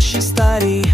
гроші старі,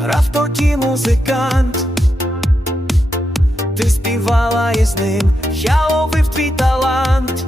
грав тоді музикант, ти співала із ним, я ловив твій талант.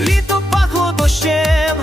Літо пахло дощем,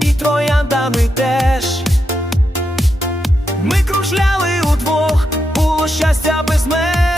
і трояндами теж. Ми кружляли удвох, було щастя без мене.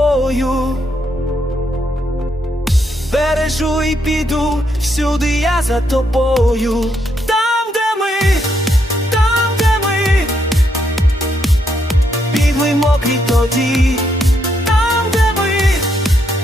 тобою, бережу і піду, всюди я за тобою. Там, де ми, там, де ми, бігли мокрі тоді. там, де ми,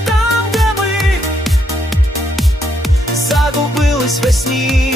там, де ми, загубились Весні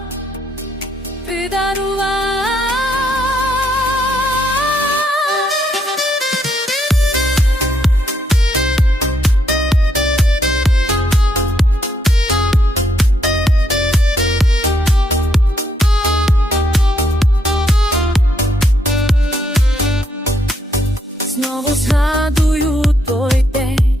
згадую той день,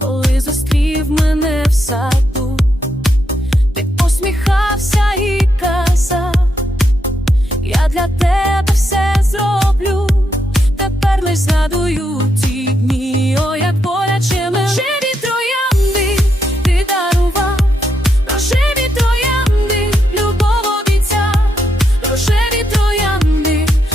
коли зустрів мене в саду, ти посміхався і казав, я для тебе все зроблю, тепер лиш згадую.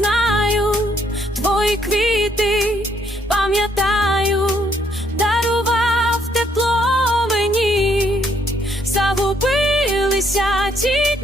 знаю, твої квіти пам'ятаю, дарував тепло мені, загубилися ті.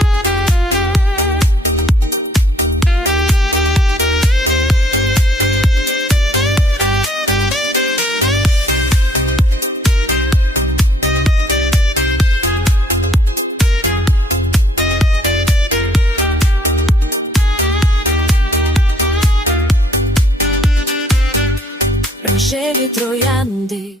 Троянди.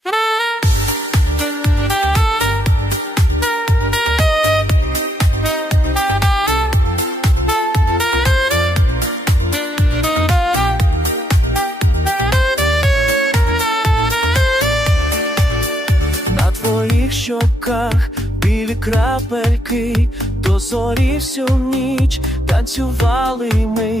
На твоїх щоках білі крапельки, до зорі всю ніч танцювали ми,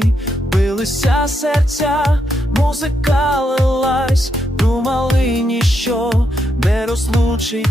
билися серця, музика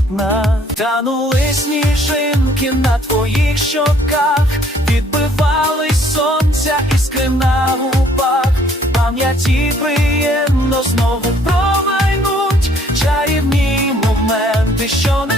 нас. Танули сніжинки на твоїх щоках, Відбивали сонця іскри на губах, пам'яті приємно знову промайнуть чарівні моменти, що не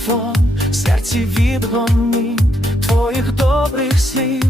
саксофон, в серці відгомін твоїх добрих слів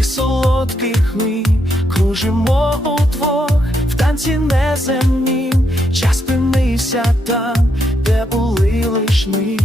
і солодких мрій. Кружимо удвох в танці неземнім, час спинився там, де були лиш ми.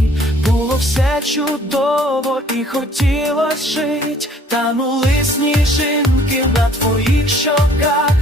Було все чудово і хотілось жить, танули сніжинки на твоїх щоках,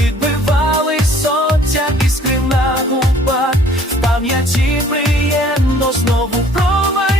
відбивали сонця іскри на губах, пам'яті приємно знову промайнуть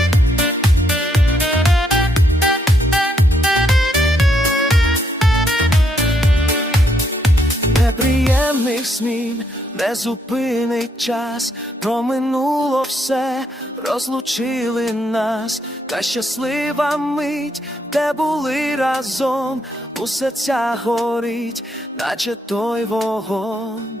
неприємних змін не зупинить час, проминуло все, розлучили нас, та щаслива мить, де були разом, у серця горить, наче той вогонь.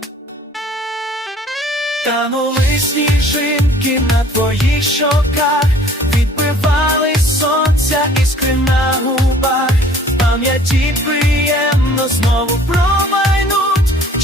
Танули сніжинки на твоїх щоках, відбивали сонця іскри на губах, в пам'яті приємно знову про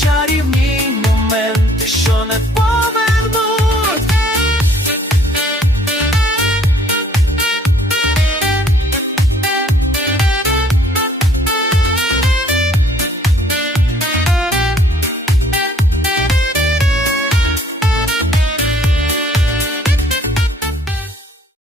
чарівні моменти, що не пове.